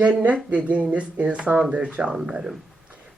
cennet dediğiniz insandır canlarım.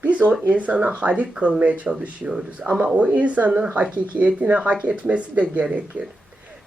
Biz o insana halik kılmaya çalışıyoruz ama o insanın hakikiyetini hak etmesi de gerekir.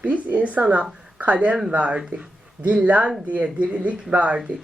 Biz insana kalem verdik, dillen diye dirilik verdik.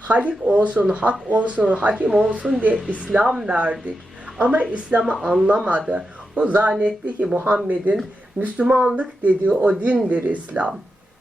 Halik olsun, hak olsun, hakim olsun diye İslam verdik. Ama İslam'ı anlamadı. O zannetti ki Muhammed'in Müslümanlık dediği o dindir İslam.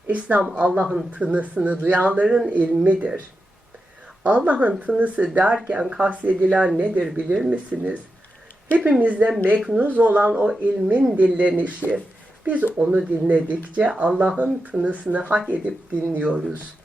İslam Allah'ın tınısını duyanların ilmidir. Allah'ın tınısı derken kastedilen nedir bilir misiniz? Hepimizde meknuz olan o ilmin dillenişi. Biz onu dinledikçe Allah'ın tınısını hak edip dinliyoruz.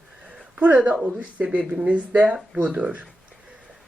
Burada oluş sebebimiz de budur.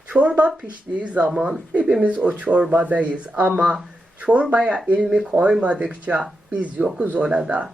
Çorba piştiği zaman hepimiz o çorbadayız ama çorbaya ilmi koymadıkça biz yokuz orada.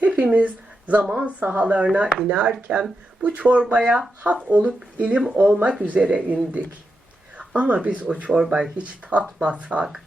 Hepimiz zaman sahalarına inerken bu çorbaya hak olup ilim olmak üzere indik. Ama biz o çorbayı hiç tatmasak,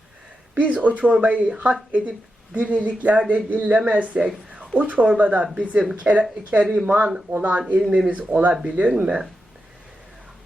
biz o çorbayı hak edip diriliklerde dillemezsek, o çorbada bizim keriman olan ilmimiz olabilir mi?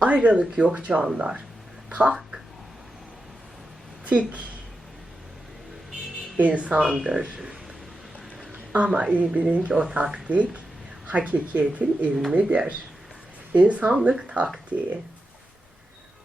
Ayrılık yok canlar. Tak, tik insandır. Ama iyi bilin ki o taktik hakikiyetin ilmidir. İnsanlık taktiği.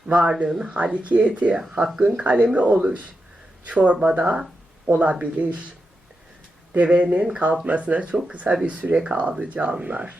Varlığın halikiyeti, hakkın kalemi oluş, çorbada olabiliş. Devenin kalkmasına çok kısa bir süre kaldı canlar.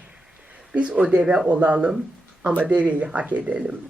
Biz o deve olalım ama deveyi hak edelim.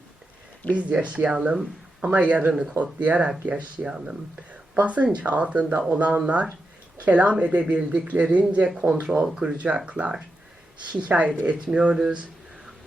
Biz yaşayalım ama yarını kodlayarak yaşayalım. Basınç altında olanlar kelam edebildiklerince kontrol kuracaklar. Şikayet etmiyoruz.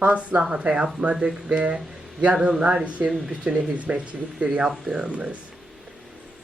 Asla hata yapmadık ve yarınlar için bütüne hizmetçiliktir yaptığımız.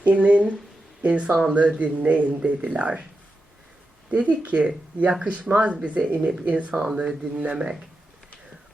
İnin insanlığı dinleyin dediler. Dedi ki yakışmaz bize inip insanlığı dinlemek.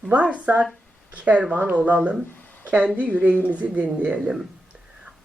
Varsa kervan olalım, kendi yüreğimizi dinleyelim.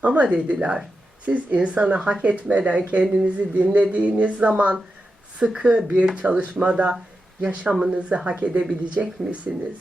Ama dediler, siz insanı hak etmeden kendinizi dinlediğiniz zaman sıkı bir çalışmada yaşamınızı hak edebilecek misiniz?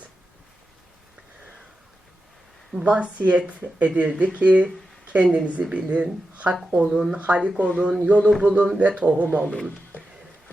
Vasiyet edildi ki kendinizi bilin, hak olun, halik olun, yolu bulun ve tohum olun.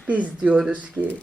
Biz diyoruz ki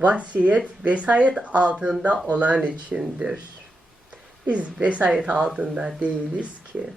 vasiyet vesayet altında olan içindir. Biz vesayet altında değiliz ki.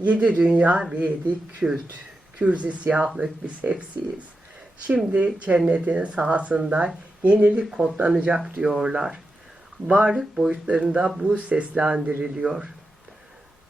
Yedi dünya ve yedi kült. Kürzi siyahlık biz hepsiyiz. Şimdi cennetin sahasında yenilik kodlanacak diyorlar. Varlık boyutlarında bu seslendiriliyor.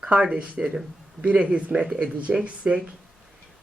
Kardeşlerim, bire hizmet edeceksek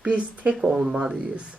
biz tek olmalıyız.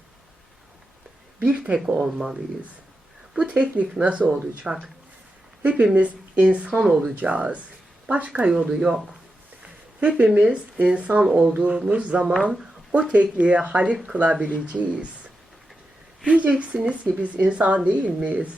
Bir tek olmalıyız. Bu teknik nasıl olacak? Hepimiz insan olacağız. Başka yolu yok. Hepimiz insan olduğumuz zaman o tekliğe halik kılabileceğiz. Diyeceksiniz ki biz insan değil miyiz?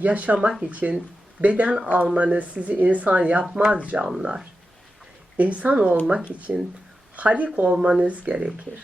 Yaşamak için beden almanız sizi insan yapmaz canlar. İnsan olmak için halik olmanız gerekir.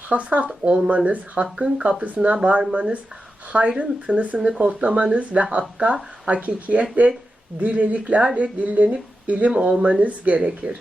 Hasat olmanız, hakkın kapısına varmanız, hayrın tınısını kodlamanız ve hakka, hakikiyetle, diriliklerle dillenip ilim olmanız gerekir.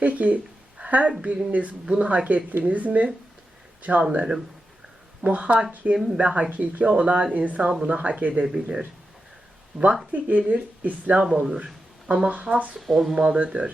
Peki her biriniz bunu hak ettiniz mi? Canlarım, muhakim ve hakiki olan insan bunu hak edebilir. Vakti gelir İslam olur ama has olmalıdır.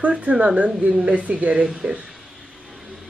Fırtınanın dinmesi gerekir.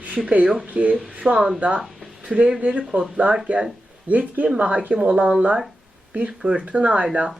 Şüphe yok ki şu anda türevleri kodlarken yetkin ve hakim olanlar bir fırtınayla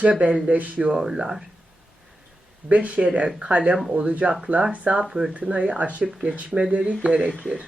cebelleşiyorlar. Beşere kalem olacaklarsa fırtınayı aşıp geçmeleri gerekir.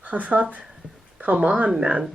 Hasat tamamen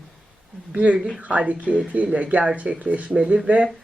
birlik hareketiyle gerçekleşmeli ve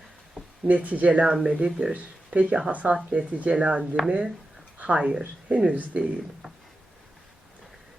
neticelenmelidir. Peki hasat neticelendi mi? Hayır, henüz değil.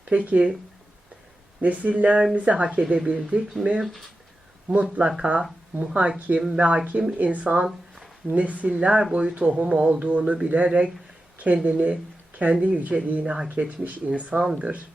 Peki nesillerimizi hak edebildik mi? Mutlaka muhakim ve hakim insan nesiller boyu tohum olduğunu bilerek kendini, kendi yüceliğini hak etmiş insandır.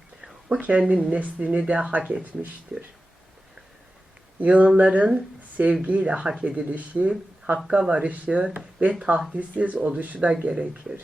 O kendi neslini de hak etmiştir. Yığınların sevgiyle hak edilişi, hakka varışı ve tahdisiz oluşu da gerekir.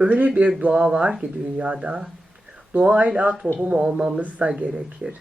Öyle bir dua var ki dünyada, doğayla tohum olmamız da gerekir.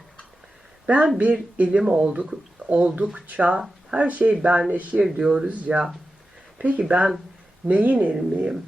Ben bir ilim olduk, oldukça her şey benleşir diyoruz ya. Peki ben neyin ilmiyim?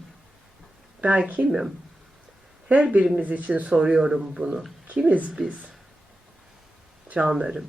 Ben kimim? Her birimiz için soruyorum bunu. Kimiz biz? Canlarım.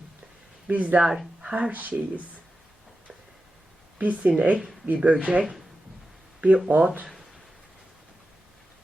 Bizler her şeyiz. Bir sinek, bir böcek, bir ot,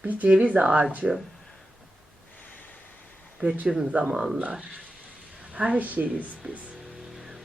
bir ceviz ağacı ve tüm zamanlar. Her şeyiz biz.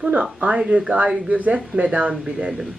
Bunu ayrı gayrı gözetmeden bilelim.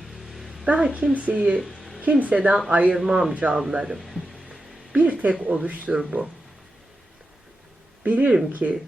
Ben kimseyi kimseden ayırmam canlarım. Bir tek oluştur bu. Bilirim ki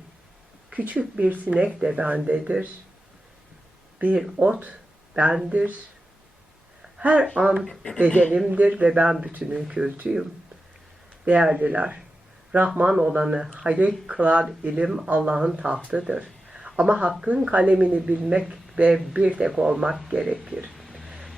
küçük bir sinek de bendedir. Bir ot bendir. Her an bedenimdir ve ben bütünün kültüyüm. Değerliler, Rahman olanı halik kılan ilim Allah'ın tahtıdır. Ama hakkın kalemini bilmek ve bir tek olmak gerekir.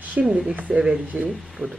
Şimdilik size vereceğim budur.